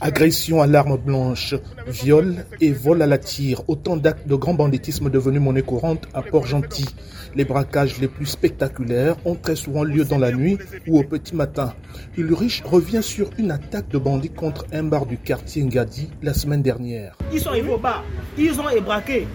Agression à l'arme blanche, viol et vol à la tire, autant d'actes de grand banditisme devenus monnaie courante à Port-Gentil. Les braquages les plus spectaculaires ont très souvent lieu dans la nuit ou au petit matin. Ulrich revient sur une attaque de bandits contre un bar du quartier Ngadi la semaine dernière. Ils sont arrivés au bar, ils ont braqué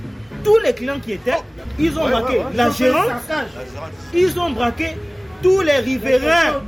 tous les clients qui étaient, ils ont braqué la gérante, ils ont braqué tous les riverains.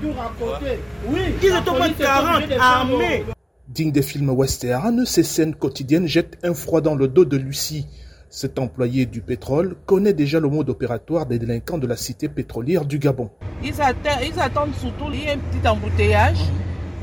Ils étaient au moins 40 armés. Digne des films western, ces scènes quotidiennes jettent un froid dans le dos de Lucie. Cet employé du pétrole connaît déjà le mode opératoire des délinquants de la cité pétrolière du Gabon. Ils, attendent, surtout, il y a un petit embouteillage.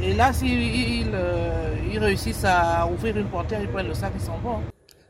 Et là, s'ils euh, réussissent à ouvrir une portière, ils prennent le sac et s'en vont.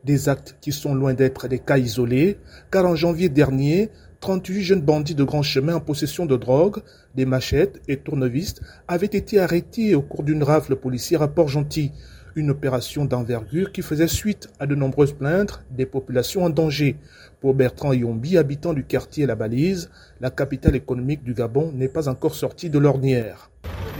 Des actes qui sont loin d'être des cas isolés, car en janvier dernier, 38 jeunes bandits de grand chemin en possession de drogue, des machettes et tournevistes avaient été arrêtés au cours d'une rafle policière à Port-Gentil. Une opération d'envergure qui faisait suite à de nombreuses plaintes des populations en danger. Pour Bertrand Yombi, habitant du quartier La Balise, la capitale économique du Gabon n'est pas encore sortie de l'ornière.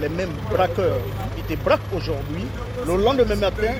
Les mêmes braqueurs te braquent aujourd'hui, le lendemain matin,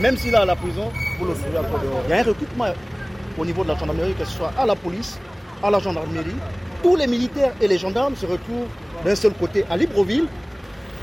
même s'il est à la prison, vous le trouvez encore. Il y a un recrutement au niveau de la gendarmerie, que ce soit à la police, à la gendarmerie. Tous les militaires et les gendarmes se retrouvent d'un seul côté à Libreville.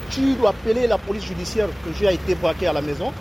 Tu dois appeler la police judiciaire que j'ai été braqué à la maison.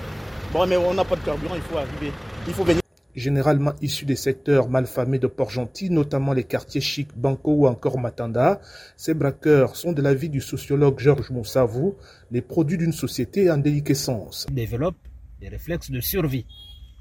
Bon, mais on n'a pas de carburant, il faut arriver. Il faut venir. Généralement issus des secteurs malfamés de Port-Gentil, notamment les quartiers chics Banco ou encore Matanda, ces braqueurs sont de l'avis du sociologue Georges Moussavou les produits d'une société en déliquescence. Ils développent des réflexes de survie.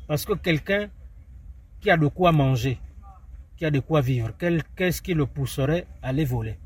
Parce que quelqu'un qui a de quoi manger, qui a de quoi vivre, qu'est-ce qui le pousserait à les voler?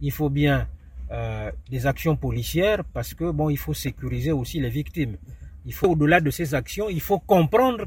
Il faut bien euh, des actions policières parce que bon, il faut sécuriser aussi les victimes. Il faut au-delà de ces actions, il faut comprendre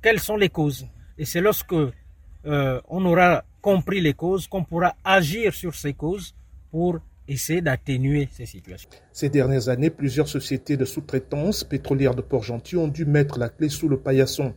quelles sont les causes. Et c'est lorsque euh, on aura compris les causes qu'on pourra agir sur ces causes pour essayer d'atténuer ces situations. Ces dernières années, plusieurs sociétés de sous-traitance pétrolières de Port-Gentil ont dû mettre la clé sous le paillasson.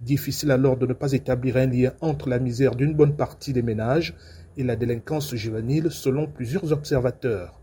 Difficile alors de ne pas établir un lien entre la misère d'une bonne partie des ménages et la délinquance juvénile selon plusieurs observateurs.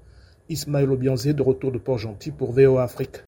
Ismaël Obianzé de retour de Port-Gentil pour VOA Afrique.